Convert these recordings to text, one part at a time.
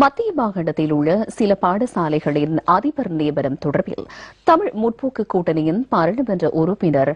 மத்திய மாகாணத்தில் உள்ள சில பாடசாலைகளின் அதிபர் நியமனம் தொடர்பில் தமிழ் முற்போக்கு கூட்டணியின் பாராளுமன்ற உறுப்பினர்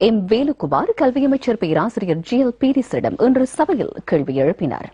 எம் வேலுகுமார் கல்வி அமைச்சர் பேராசிரியர் ஜி எல் பீரிஸிடம் இன்று சபையில் கேள்வி எழுப்பினார்.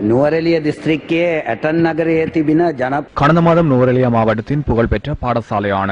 நுவரெலிய டிஸ்ட்ரிக்டே அட்டன் நகரே திபின ஜன கடந்த மாதம் நுவரெலியா மாவட்டத்தின் புகழ்பெற்ற பாடசாலையான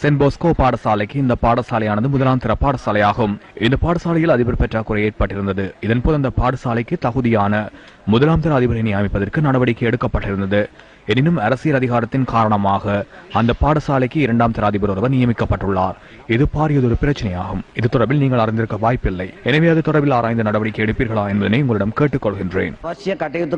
சென்போஸ்கோ பாடசாலைக்கு இந்த பாடசாலையானது முதலாம் தர பாடசாலையாகும் இந்த பாடசாலையில் அதிபர் பற்றாக்குறை ஏற்பட்டிருந்தது இதன்போது அந்த பாடசாலைக்கு தகுதியான முதலாம் திற அதிபரை நியமிப்பதற்கு நடவடிக்கை எடுக்கப்பட்டிருந்தது எனினும் அரசியல் அதிகாரத்தின் காரணமாக அந்த பாடசாலைக்கு இரண்டாம் தர அதிபர் ஒருவர் நியமிக்கப்பட்டுள்ளார் இது பாரியதொரு பிரச்சனையாகும் இது தொடர்பில் நீங்கள் அறிந்திருக்க வாய்ப்பில்லை எனவே அது தொடர்பில் ஆராய்ந்த நடவடிக்கை எடுப்பீர்களா என்பதனை உங்களிடம் கேட்டுக்கொள்கின்றேன் අවශ්‍ය කටයුතු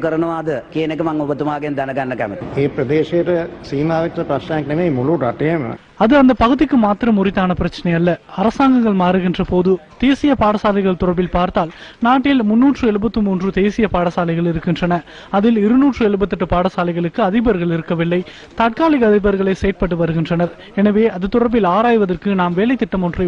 කරනවාද කියන එක මං ඔබතුමාගෙන් දැනගන්න කැමති. ඒ ප්‍රදේශයට සීමාවිත ප්‍රශ්නයක් නෙමෙයි මුළු රටේම அது அந்த பகுதிக்கு மாத்திரம் உரித்தான பிரச்சனை அல்ல அரசாங்கங்கள் மாறுகின்ற போது தேசிய பாடசாலைகள் தொடர்பில் பார்த்தால் நாட்டில் முன்னூற்று எழுபத்தி மூன்று தேசிய பாடசாலைகள் இருக்கின்றன அதில் இருநூற்று எழுபத்தெட்டு பாடசாலைகளுக்கு அதிபர்கள் இருக்கவில்லை. தற்காலிக அதிபர்களை செயற்பட்டு வருகின்றனர். எனவே அது தொடர்பில் ஆராய்வதற்கு நாம் வேலை திட்டம் ஒன்றை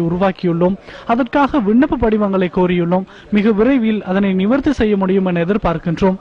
உருவாக்கியுள்ளோம். அதற்காக விண்ணப்ப படிவங்களை கோரியுள்ளோம். மிக விரைவில் அதனை நிவர்த்தி செய்ய முடியும் என எதிர்பார்க்கின்றோம்.